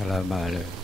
السلام عليكم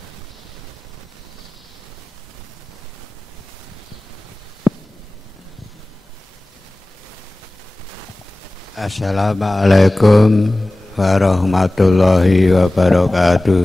Assalamualaikum warahmatullahi wabarakatuh.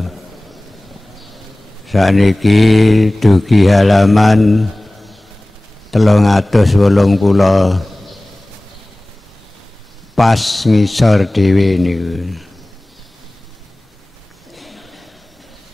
Saniki dugi halaman 380 pas ngisor dhewe niku.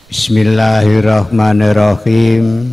Bismillahirrahmanirrahim.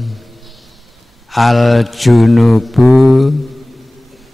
Al junubu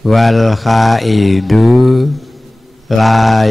wal khaidu la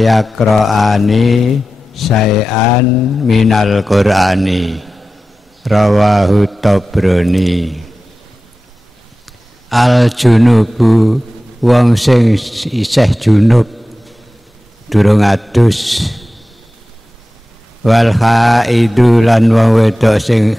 sayan minal qur'ani. Rawahu Al junubu wong sing isih junub durung adus wal haidu lan wong wedok sing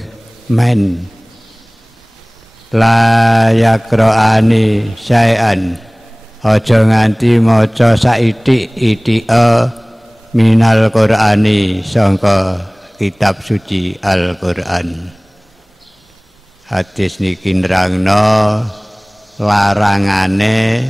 men. La yakraani sayan aja nganti maca saitik itika minal qur'ani sangka kitab suci Al-Qur'an. Hadis niki nerangno larangane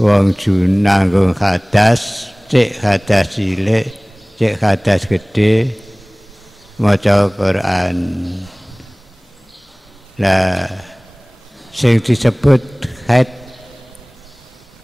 wong junanggung hadas cek hadas cilik cek hadas gede maca Quran. Lah sing disebut haid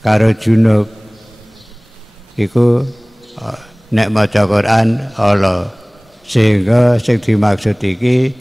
karo junub iku eh, nek maca Quran Allah sehingga sing dimaksud iki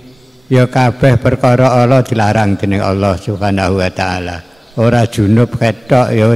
ya kabeh perkara Allah dilarang dening Allah Subhanahu wa taala. Ora junub ketok ya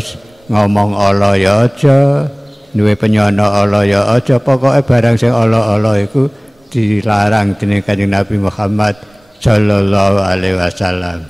ngomong Allah ya aja duwe penyono Allah ya aja pokoke barang sing Allah-Allah iku dilarang dening Kanjeng Nabi Muhammad sallallahu alaihi wasallam.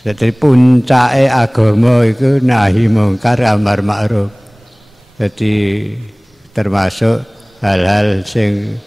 Jadi puncake agama iku nahi mungkar amar ma'ruf. Jadi termasuk hal-hal sing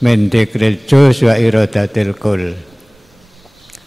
mendek rejus wa iradatil kul.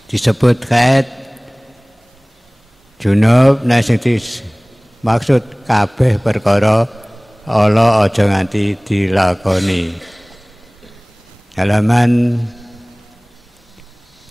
Disebut kait junub nah maksud kabeh perkara Allah aja nganti dilakoni. Halaman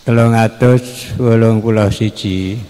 telung atus wolong puluh siji.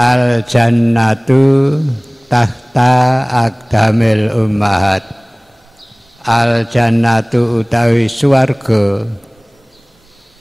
Al jannatu tahta akdamil ummahat. Al jannatu utawi swarga.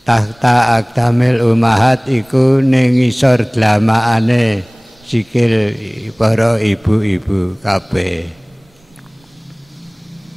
Tahta akdamil ummahat iku ning isor dlamaane sikil para ibu-ibu kabeh.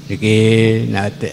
Iki nate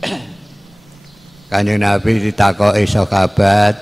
Kanjeng Nabi ditakoki sahabat,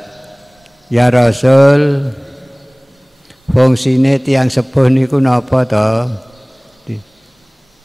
"Ya Rasul, fungsine tiang sepuh niku napa to?"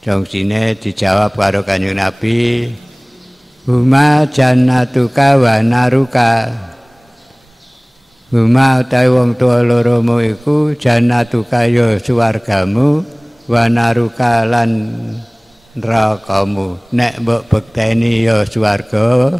Fungsine dijawab karo Kanjeng Nabi, "Huma jannatuka wa naruka." Huma utawi wong tua loromu iku jannatu kaya suwargamu wa naruka lan nerakamu. Nek mbok bekteni ya suwarga,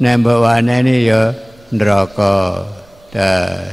nek mbok waneni ya neraka. Dah.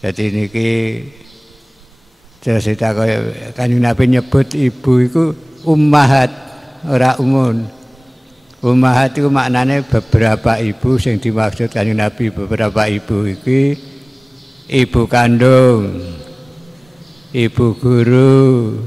Jadi niki cerita kaya kanjeng Nabi nyebut ibu iku ummahat ora umun. Umahat itu maknanya beberapa ibu yang dimaksud kanjeng Nabi beberapa ibu iki ibu kandung, ibu guru,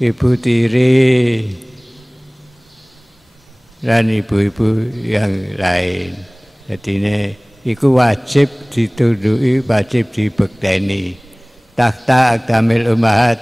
ibu tiri, dan ibu-ibu yang lain. Jadi ini itu wajib ditunduki, wajib dibekteni. Takhta akdamil umahat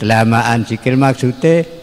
telamaan sikil maksudnya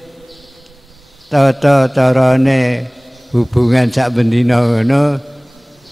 tata carane hubungan sak bendina ngono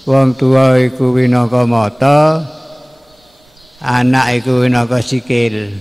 wong tuwa iku winaka mata anak iku winaka sikil.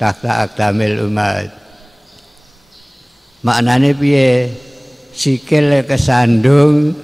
Tahta akdamil umat. Maknane piye? Sikil kesandung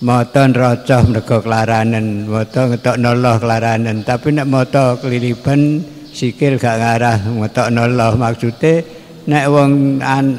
mata nrocoh mergo klaranen mata ngetok noloh klaranen tapi nek mata keliliban sikil gak ngarah ngetok noloh maksudnya nek wong an,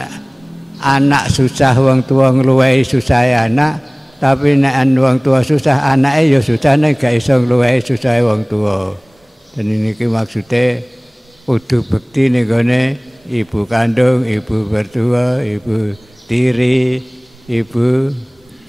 anak susah wong tua ngluwehi susah anak tapi nek wong tua susah anake ya susah nek gak iso ngluwehi susah wong tua dan ini maksude kudu bekti ning ibu kandung, ibu bertua, ibu tiri, ibu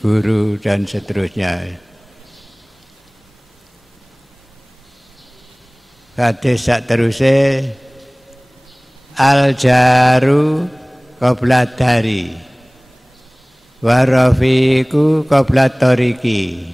guru dan seterusnya. Hadis sak teruse al jaru qabla dari warafiku qabla tariki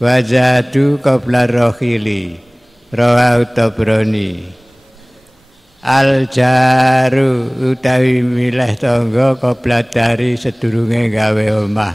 wajadu qabla rohili rawahu al jaru utawi milih tangga qabla dari sedurunge gawe omah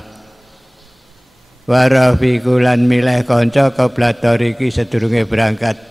warafiku lan milih kanca qabla tariki sedurunge berangkat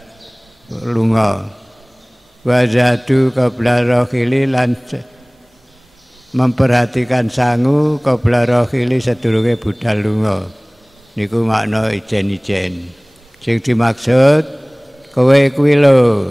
lunga wajadu qabla rohili lan memperhatikan sangu qabla rohili sedurunge budal lunga. Niku makna ijen-ijen. Sing dimaksud kowe kuwi lho.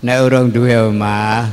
Nek urung duwe omah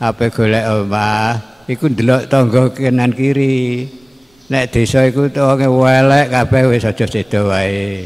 ape golek omah iku ndelok tangga kanan kiri. Nek desa iku wong elek kabeh wis aja sedo wae.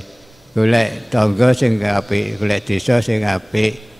Golek tangga sing apik, golek desa sing apik,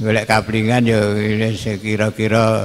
golek kaplingan ya kira-kira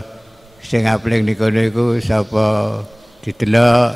sing apling niku niku sapa didelok.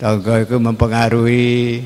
Tangga iku mempengaruhi.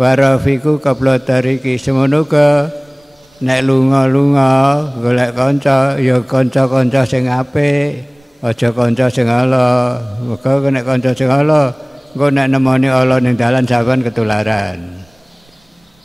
Warafiku kabla tariki semono ke nek lunga-lunga golek kanca ya kanca-kanca sing apik aja kanca sing ala. Muga nek kanca sing ala engko nek nemoni Allah ning dalan saban ketularan.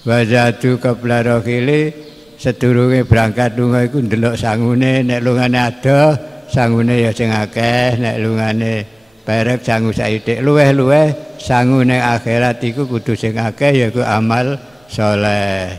Wajadu kablaro kili sedurunge berangkat lunga iku ndelok sangune nek lungane ada sangune ya sing akeh nek lungane perek sangu saithik luweh-luweh sangu ning akhirat iku kudu sing akeh yaiku amal saleh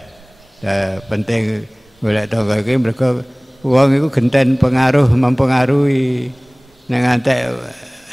penting golek tangga iki mergo wong iku genten pengaruh mempengaruhi. Nek ngantek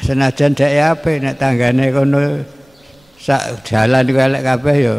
senajan dek apik nek tanggane kono sak jalan iku elek kabeh ya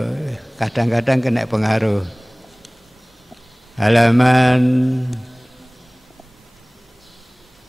kadang-kadang kena pengaruh halaman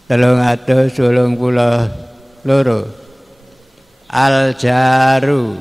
telung atus sulung puluh loro. Al jaru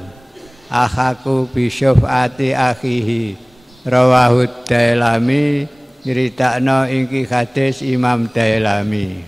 akhaku bisyuf ati akhihi. Rawahud dailami nyeritakno ingki hadis imam dailami.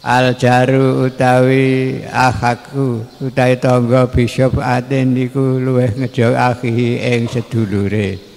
Al jaru utawi akhaku utawi tangga bishop aten niku luweh ngejo akhi ing sedulure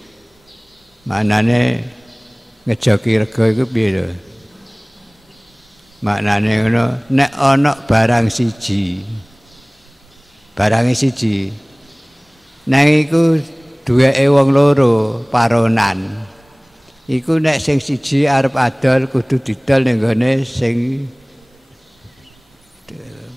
manane ngejoki rega iku piye lho maknane ngono nek ana barang siji barang siji nang iku duweke wong loro paronan. Iku nek sing siji arep adol kudu didol ning gone sing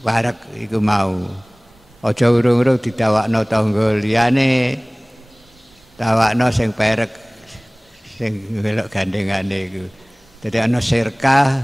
warek iku mau. Aja urung-urung didawakno tangga liyane tawakno sing perek sing welok gandengane iku. Dadi ana sirka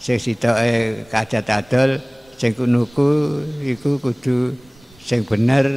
sing sitoke kajat adol sing kunuku iku kudu sing bener.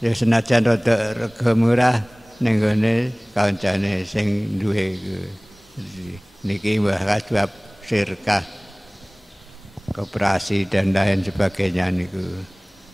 Ya senajan rada rega murah ning gone kancane sing duwe iku. Niki mbah kasbab sirkah koperasi dan lain sebagainya niku.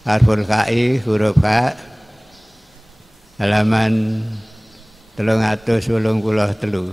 Harful kai huruf K halaman telung atus ulung puluh telu.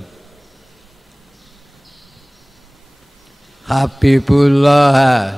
Habibullah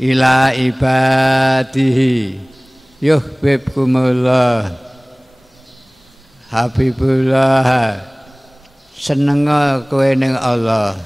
ila ibadihi yuhibbukumullah Habibullah seneng kowe ning Allah.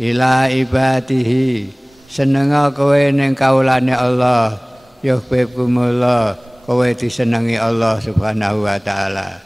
Ila ibadihi seneng kowe ning kaulane Allah. Yuhibbukumullah kowe disenengi Allah subhanahu wa taala.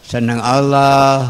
Seneng Allah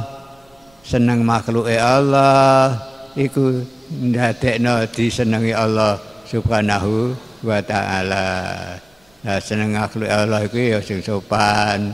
seneng makhluke Allah iku ndadekno disenengi Allah subhanahu wa taala. Nah seneng makhluk Allah iku ya sing sopan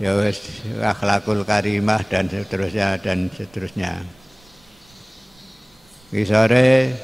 ya wis akhlakul karimah dan seterusnya dan seterusnya. Kisare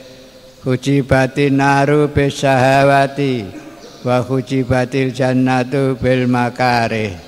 hujibatin naru bisahawati wa hujibatil jannatu bil makare.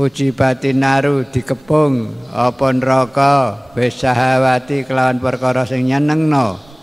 Hujibatin naru dikepung apa neraka bisahawati kelawan perkara sing nyenengno.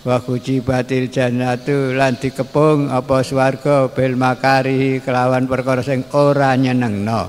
wa batil jannatu lan dikepung apa swarga bil makari kelawan perkara sing ora nyenengno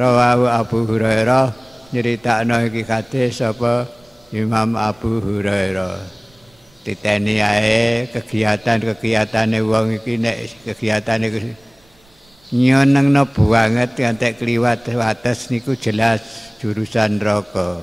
rawahu Abu Hurairah nyeritakno iki hadis sapa Imam Abu Hurairah titeni ae kegiatan-kegiatane wong iki nek kegiatane nyenengno banget ngantek kliwat wates niku jelas jurusan neraka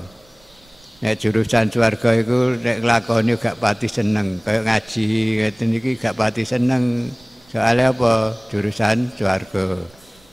Nek jurusan swarga iku nek nglakoni gak pati seneng, kaya ngaji ngeten iki gak pati seneng. Soale apa? Jurusan swarga.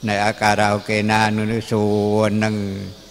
Nek karaokean ngono seneng.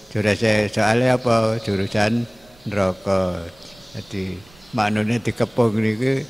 Jurusan soale apa? Jurusan neraka. Dadi manune dikepung niku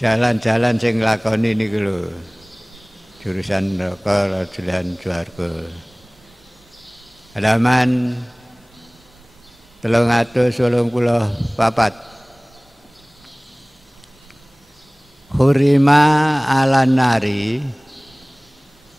jalan-jalan sing nglakoni niku lho. Jurusan neraka, jurusan swarga. Halaman telung atus solong puluh papat Hurima ala nari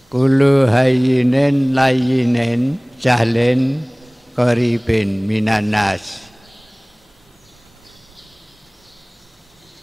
Kulu hayinen layinen jahlen koribin minanas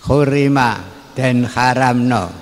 Hurima dan haramno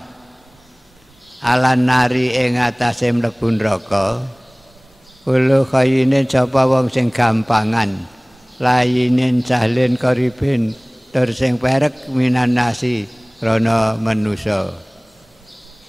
ala nari ing atase mlebu neraka. Kulu hayinen sapa wong sing gampangan? Layinin jahlin koribin tur sing perek minan nasi rono manusa.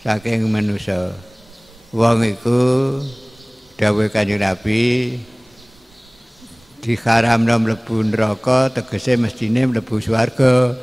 Saking manusa. Wong iku dawuh kanjeng Nabi diharamno mlebu neraka tegese mestine mlebu swarga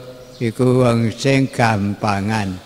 iku wong sing gampangan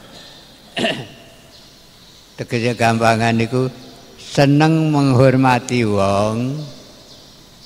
tegese gampangan iku seneng menghormati wong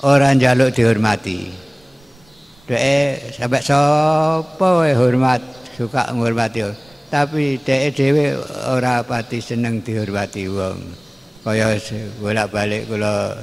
ora njaluk dihormati. Dek sampai sapa wae hormat, suka ngurmati. Tapi dek dhewe ora pati seneng dihormati wong. Kaya bolak-balik kula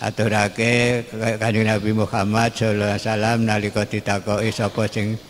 aturake kanjeng Nabi Muhammad sallallahu alaihi wasallam nalika ditakoki sapa sing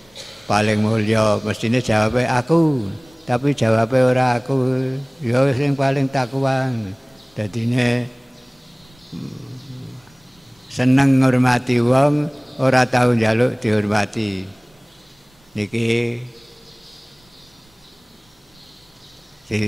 paling mulya, mestine jawabe aku. Tapi jawabe ora aku, ya sing paling takwa. Dadine seneng ngurmati wong ora tau njaluk dihormati niki si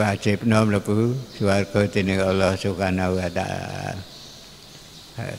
wajib nom lebu swarga dening Allah Subhanahu wa taala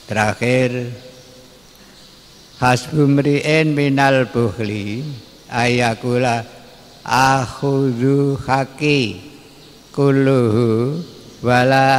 terakhir hasbu mri'in minal bukhli ayakula akhudhu haki kulluhu wala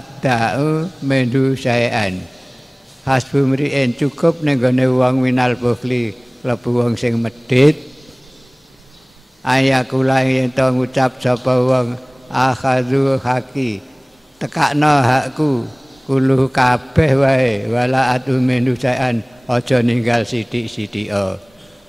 adda'u mendu sayan hasbu mri'in cukup ning wong minal bukhli lebu wong sing medhit. Ayakula yen to ngucap sapa wong akhadhu haki tekakno hakku kuluh kabeh wae wala adu mendu sayan aja ninggal sithik-sithik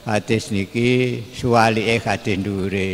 hadis niki suwalike hadis ndure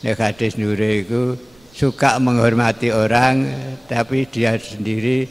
nek hadis ndure iku suka menghormati orang tapi dia sendiri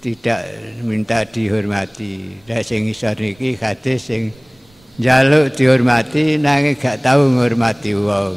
tidak minta dihormati. Nek sing isor niki hadis sing njaluk dihormati nanging gak tahu ngurmati wong.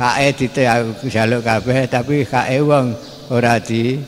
Hake dijaluk kabeh tapi hake wong ora di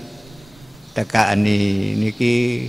tekani niki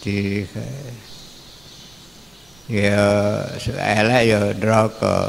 mati ya elek ya neraka.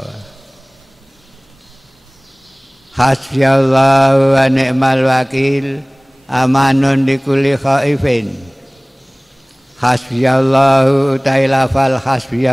Hasbi Allah wa ni'mal wakil. Amanun di kulli khaifin. Hasbi Allah ta'ala fal hasbi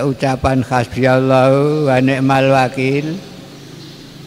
ucapan hasbi Allah wa ni'mal wakil.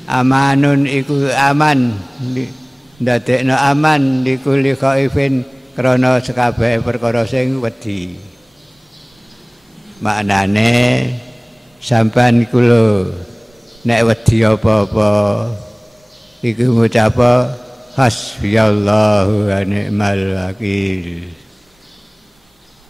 Amanun iku aman. di, ndadekno aman likulli khaifin krana sekabeh perkara sing wedi. Maknane sampean kula nek wedi apa-apa iku ngucap hasbiyallahu wa ni'mal wakil.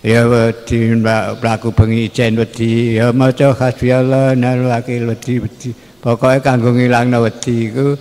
Ya wedi mlaku bengi jen wedi. Ya maca hasbiyallahu wa ni'mal wakil wedi wedi pokoke kanggo ngilangno wedi iku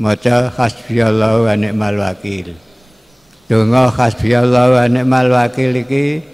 maca hasbiyallahu wa ni'mal wakil donga hasbiyallahu wa ni'mal wakil iki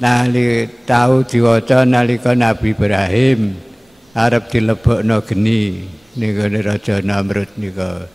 nali tau diwaca nalika Nabi Ibrahim arep dilebokno geni gone Raja Namrud nika.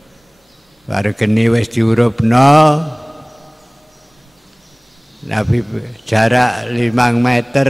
Bare geni wis diurupno Nabi jarak 5 meter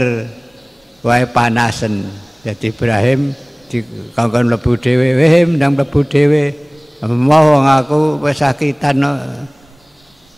wae panasen. Jadi Ibrahim dikongkon mlebu dhewe, "Weh, ndang mlebu dhewe." Mau wong aku wis sakitan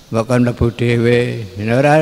mbok kon mlebu dhewe. Ora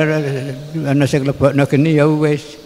ana sing lebokno geni ya wis.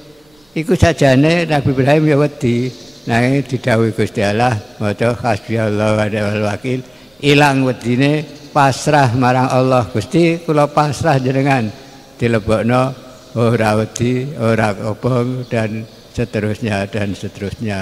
Iku sajane Nabi Ibrahim ya wedi. Nanging didhawuhi Gusti Allah, maca hasbiyallahu wa ni'mal wakil. Ilang wedine pasrah marang Allah. Gusti kula pasrah jenengan dilebokno ora wedi, ora kobong dan seterusnya dan seterusnya.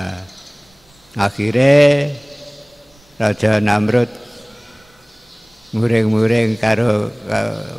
Akhirnya Raja Namrud muring-muring karo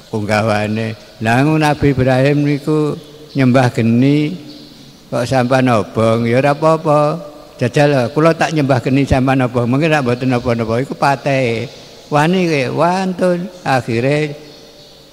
punggawane. Lah Nabi Ibrahim niku nyembah geni kok sampean obong ya ora apa-apa. Jajal kula tak nyembah geni sampean obong, mungkin rak mboten napa-napa iku pathe. Wani ke wantun akhire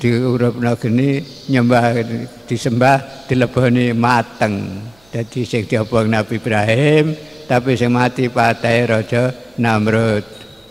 diurupna geni nyembah disembah dileboni mateng. Dadi sing diobong Nabi Ibrahim tapi sing mati Raja Namrud.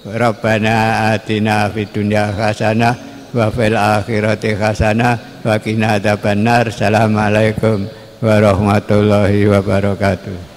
Rabbana atina fid dunya hasanah wa fil akhirati hasanah wa qina adzabannar. Assalamualaikum warahmatullahi wabarakatuh.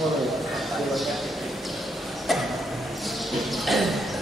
まだやっ？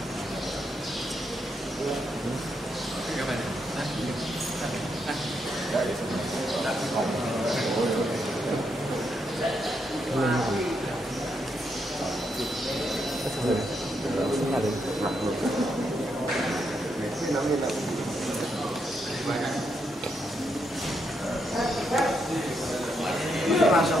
Masuk,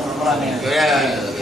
ya, ya.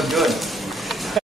Good, good.